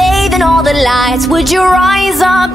bathe in all the lights, would you rise up?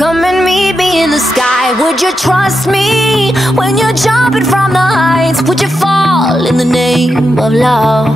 Come and meet me in the sky. Would you trust me when you're jumping from the heights? Would you fall in the name of love?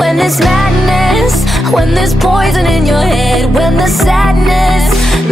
When there's madness, when there's poison in your head, when the sadness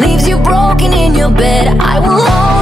leaves you broken in your bed, I will hold